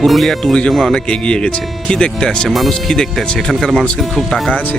পুরুলিয়া ট্যুরিজমে অনেক এগিয়ে গেছে। কি দেখতে আসছে? মানুষ কি দেখতে আসছে? এখানকার মানুষের খুব টাকা আছে।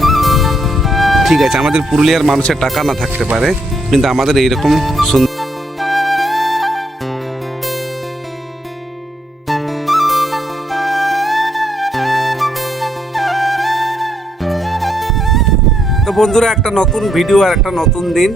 ঠিক আছে, আমাদের পুরুলিয়ার মানুষের টাকা না থাকতে পারে, কিন্তু আমাদের এইরকম সুন্দর তো বন্ধুরা, একটা নতুন ভিডিও আর একটা নতুন দিন।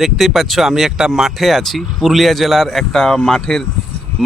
দেখতেই পাচ্ছ, আমি একটা মাঠে আছি। পুরুলিয়া জেলার একটা মাঠের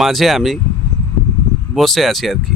মাঝে আমি। বসে আছি আর কি।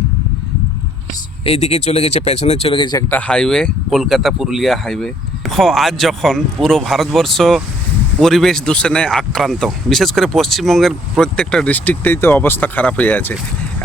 এইদিকে চলে গেছে, পেছনে চলে গেছে একটা হাইওয়ে কলকাতা পুরুলিয়া হাইওয়ে আজ যখন পুরো ভারতবর্ষ পরিবেশ দূষণে আক্রান্ত, বিশেষ করে পশ্চিমবঙ্গের প্রত্যেকটা ডিস্ট্রিক্টেই তো অবস্থা খারাপ হয়ে আছে।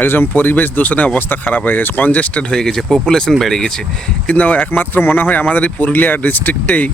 একদম পরিবেশ দূষণে অবস্থা খারাপ হয়ে গেছে কনজেস্টেড হয়ে গেছে পপুলেশন বেড়ে গেছে। কিন্তু একমাত্র মনে হয় আমাদের এই পুরুলিয়া ডিস্ট্রিক্টেই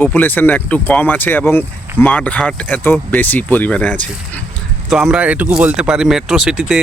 পপুলেশন একটু কম আছে এবং মাঠঘাট এত বেশি পরিমাণে আছে। তো আমরা এটুকু বলতে পারি মেট্রো সিটিতে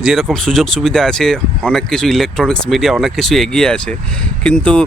যেরকম সুযোগ সুবিধা আছে, অনেক কিছু ইলেকট্রনিক্স মিডিয়া অনেক কিছু এগিয়ে আছে। কিন্তু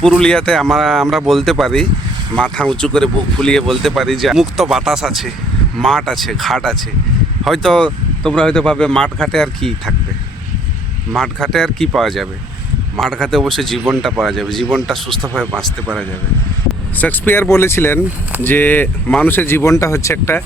পুরুলিয়াতে আমরা আমরা বলতে পারি, মাথা উঁচু করে বুক ফুলিয়ে বলতে পারি যে মুক্ত বাতাস আছে, মাঠ আছে, ঘাট আছে। হয়তো তোমরা হয়তো ভাবে মাঠ ঘাটে আর কি থাকবে? মাঠ ঘাটে আর কি পাওয়া যাবে? মাঠ ঘাটে অবশ্যই জীবনটা পাওয়া যাবে, জীবনটা সুস্থভাবে বাঁচতে পারা যাবে। শেক্সপিয়ার বলেছিলেন যে, মানুষের জীবনটা হচ্ছে একটা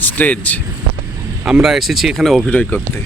স্টেজ। আমরা এসেছি এখানে অভিনয় করতে।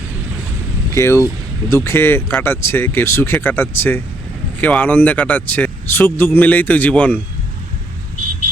কেউ দুঃখে কাটাচ্ছে, কেউ সুখে কাটাচ্ছে, কেউ আনন্দে কাটাচ্ছে। সুখ দুঃখ মিলেই তো জীবন।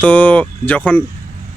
তো যখন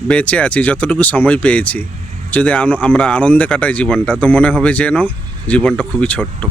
বেঁচে আছি, যতটুকু সময় পেয়েছি, যদি আমরা আনন্দে কাটাই জীবনটা, তো মনে হবে যেন জীবনটা খুবই ছোট্ট।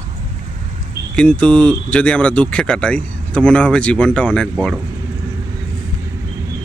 কিন্তু যদি আমরা দুঃখে কাটাই, তো মনে হবে জীবনটা অনেক বড়।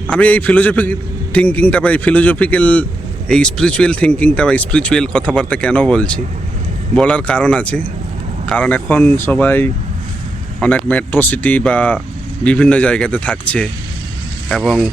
আমি এই ফিলোজফিক থিঙ্কিংটা বা এই ফিলোজফিক্যাল এই স্পিরিচুয়াল থিঙ্কিংটা বা স্পিরিচুয়াল কথাবার্তা কেন বলছি? বলার কারণ আছে। কারণ এখন সবাই অনেক মেট্রো সিটি বা বিভিন্ন জায়গাতে থাকছে এবং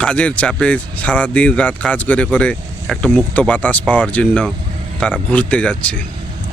কাজের চাপে সারা দিন রাত কাজ করে করে একটা মুক্ত বাতাস পাওয়ার জন্য তারা ঘুরতে যাচ্ছে।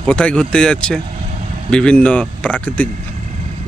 কোথায় ঘুরতে যাচ্ছে? বিভিন্ন প্রাকৃতিক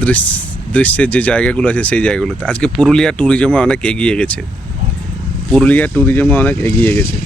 দৃশ্য দৃশ্যের যে জায়গাগুলো আছে সেই জায়গাগুলোতে। আজকে পুরুলিয়া ট্যুরিজমে অনেক এগিয়ে গেছে। পুরুলিয়া ট্যুরিজমে অনেক এগিয়ে গেছে।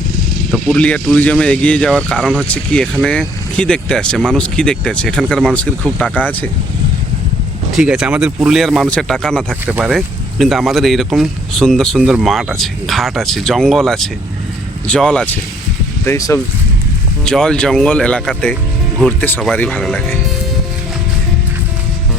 তো পুরুলিয়া ট্যুরিজমে এগিয়ে যাওয়ার কারণ হচ্ছে কি, এখানে কি দেখতে আসছে মানুষ কি দেখতে আসছে এখানকার মানুষের খুব টাকা আছে। ঠিক আছে, আমাদের পুরুলিয়ার মানুষের টাকা না থাকতে পারে, কিন্তু আমাদের এইরকম সুন্দর সুন্দর মাঠ আছে, ঘাট আছে, জঙ্গল আছে, জল আছে। তো এইসব জল, জঙ্গল এলাকাতে ঘুরতে সবারই ভালো লাগে।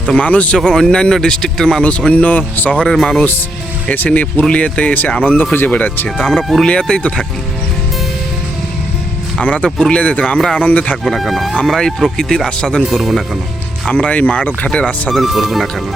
তো মানুষ যখন অন্যান্য ডিস্ট্রিক্টের মানুষ, অন্য শহরের মানুষ এসে নিয়ে পুরুলিয়াতে এসে আনন্দ খুঁজে বেড়াচ্ছে। তো আমরা পুরুলিয়াতেই তো থাকি। আমরা তো পুরুলিয়াতে থাকি, আমরা আনন্দে থাকব না কেন? আমরা এই প্রকৃতির আস্বাদন করব না কেন? আমরা এই মাঠ ঘাটের আস্বাদন করব না কেন?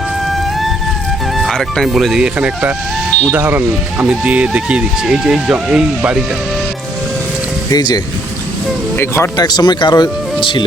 আরেকটা আমি বলে দিই, এখানে একটা উদাহরণ আমি দিয়ে দেখিয়ে দিচ্ছি। এই যে, এই এই বাড়িটা। এই যে, এই ঘরটা একসময় কারও ছিল,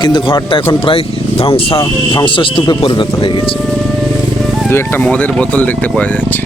কিন্তু ঘরটা এখন প্রায় ধ্বংসা, ধ্বংসস্তূপে পরিণত হয়ে গেছে। দু একটা মদের বোতল দেখতে পাওয়া যাচ্ছে।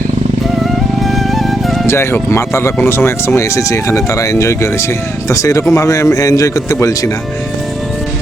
যাই হোক মাতাররা কোনো সময় এক সময় এসেছে এখানে, তারা এনজয় করেছে। তো সেই রকমভাবে আমি এনজয় করতে বলছি না।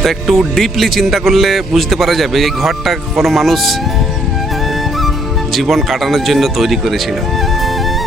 তো একটু ডিপলি চিন্তা করলে বুঝতে পারা যাবে, এই ঘরটা কোনো মানুষ জীবন কাটানোর জন্য তৈরি করেছিল।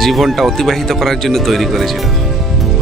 জীবনটা অতিবাহিত করার জন্য তৈরি করেছিল।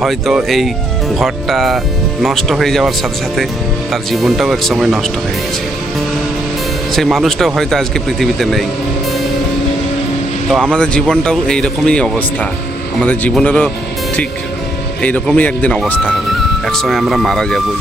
হয়তো এই ঘরটা নষ্ট হয়ে যাওয়ার সাথে সাথে তার জীবনটাও এক সময় নষ্ট হয়ে গেছে। সেই মানুষটাও হয়তো আজকে পৃথিবীতে নেই। তো আমাদের জীবনটাও এইরকমই অবস্থা। আমাদের জীবনেরও ঠিক এইরকমই একদিন অবস্থা হবে। একসময় আমরা মারা যাবই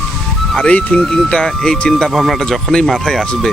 আর এই থিঙ্কিংটা এই চিন্তা ভাবনাটা যখনই মাথায় আসবে,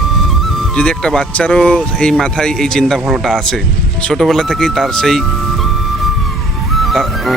যদি একটা বাচ্চারও এই মাথায় এই চিন্তা ভাবনাটা আসে, ছোটোবেলা থেকেই তার সেই,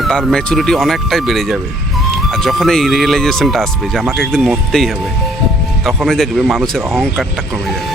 তার ম্যাচুরিটি অনেকটাই বেড়ে যাবে। আর যখন এই রিয়েলাইজেশনটা আসবে যে আমাকে একদিন মরতেই হবে, তখনই দেখবে মানুষের অহংকারটা কমে যাবে।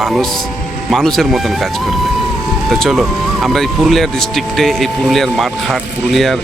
মানুষ মানুষের মতন কাজ করবে। তো চলো, আমরা এই পুরুলিয়ার ডিস্ট্রিক্টে এই পুরুলিয়ার মাঠঘাট, পুরুলিয়ার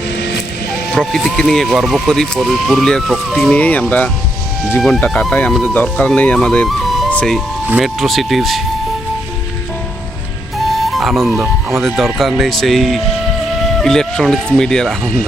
প্রকৃতিকে নিয়ে গর্ব করি। পুরুলিয়ার প্রকৃতি নিয়েই আমরা জীবনটা কাটাই। আমাদের দরকার নেই আমাদের সেই মেট্রো সিটির আনন্দ। আমাদের দরকার নেই সেই ইলেকট্রনিক্স মিডিয়ার আনন্দ।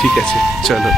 ঠিক আছে, চলো।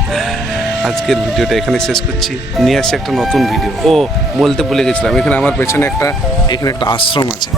আজকের ভিডিওটা এখানে শেষ করছি। নিয়ে আসছি একটা নতুন ভিডিও ও, বলতে ভুলে গেছিলাম, এখানে আমার পেছনে একটা, এখানে একটা আশ্রম আছে।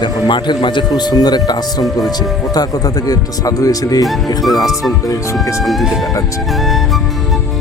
দেখো, মাঠের মাঝে খুব সুন্দর একটা আশ্রম করেছে। কোথা কোথা থেকে একটা সাধু এসে নিয়ে এখানে আশ্রম করে সুখে শান্তিতে কাটাচ্ছে।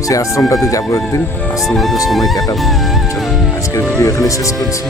সেই আশ্রমটাতে যাব একদিন, আশ্রমটাতে সময় কাটাবো। আজকের ভিডিও এখানে শেষ করছি।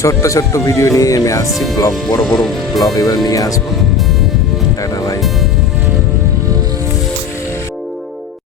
ছোট্ট ছোট্ট ভিডিও নিয়ে আমি আসছি, ব্লগ, বড় বড় ব্লগ এবার নিয়ে আসব।